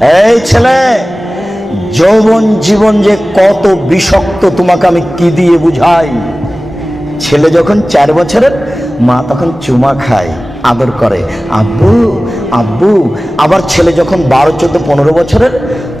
এই ছেলে, যৌবন জীবন যে কত বিষাক্ত তোমাকে আমি কি দিয়ে বুঝাই? ছেলে যখন চার বছরের, মা তখন চুমা খায়, আদর করে। আব্বু আব্বু, আবার ছেলে যখন বারো, চোদ্দ, পনেরো বছরের,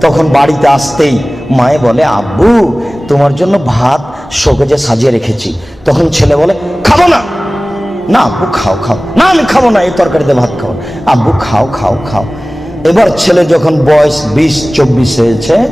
তখন বাড়িতে আসতেই মায়ে বলে, আব্বু, তোমার জন্য ভাত শোকেজে সাজিয়ে রেখেছি। তখন ছেলে বলে, খাব না। না, আব্বু, খাও খাও। না, আমি খাব না, এই তরকারিতে ভাত খাও আব্বু, খাও খাও খাও। এবার ছেলে যখন বয়স বিশ, চব্বিশ হয়েছে,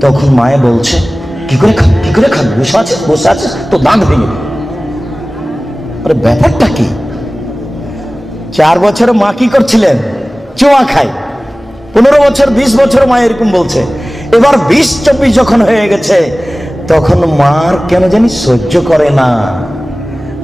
তখন মায়ে বলছে, কি করে খা, কি করে খাবি? বসে আছিস? বসে আছিস? তো দাঁত ভেঙে। আরে ব্যাপারটা কি? চার বছরে মা কি করছিলেন? চোয়া খায়। পনেরো বছর, বিশ বছর মা এরকম বলছে। এবার বিশ, চব্বিশ যখন হয়ে গেছে, তখন মার কেন জানি সহ্য করে না।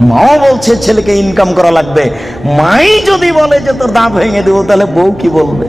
মাও বলছে, ছেলেকে ইনকাম করা লাগবে। মাই যদি বলে যে তোর দাঁত ভেঙে দেবো, তাহলে বউ কি বলবে?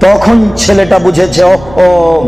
তখন ছেলেটা বুঝেছে ও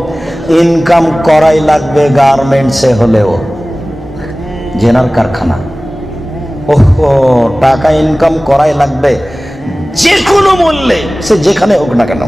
ইনকাম করাই লাগবে গার্মেন্টসে হলেও। জেনার কারখানা। ওহো টাকা ইনকাম করাই লাগবে যে কোনো মূল্যে, সে যেখানে হোক না কেন।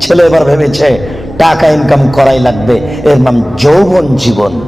ছেলে এবার ভেবেছে, টাকা ইনকাম করাই লাগবে। এর নাম যৌবন জীবন।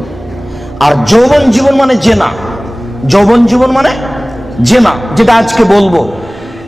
আর যৌবন জীবন মানে জেনা। যৌবন জীবন মানে জেনা, যেটা আজকে বলব।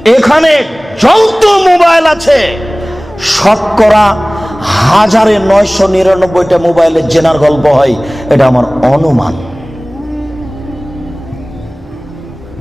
এখানে যত মোবাইল আছে শতকরা হাজারে নয়শো নিরানব্বইটা মোবাইলের জেনার গল্প হয়, এটা আমার অনুমান।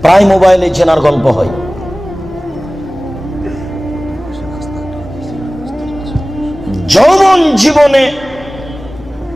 প্রায় মোবাইলে চেনার গল্প হয়। যৌবন জীবনে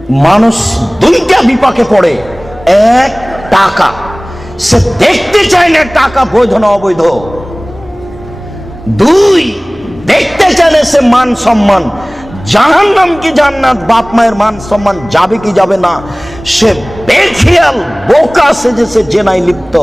মানুষ দুইটা বিপাকে পড়ে, এক টাকা। সে দেখতে চায় না টাকা বৈধ না অবৈধ। দুই দেখতে চান এসে মান সম্মান। জাহান নাম কি জান্নাত? বাপ মায়ের মান সম্মান যাবে কি যাবে না? সে বেখেয়াল, বোকা সেজে সে জেনাই লিপ্ত।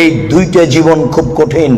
এই দুইটা জীবন খুব কঠিন।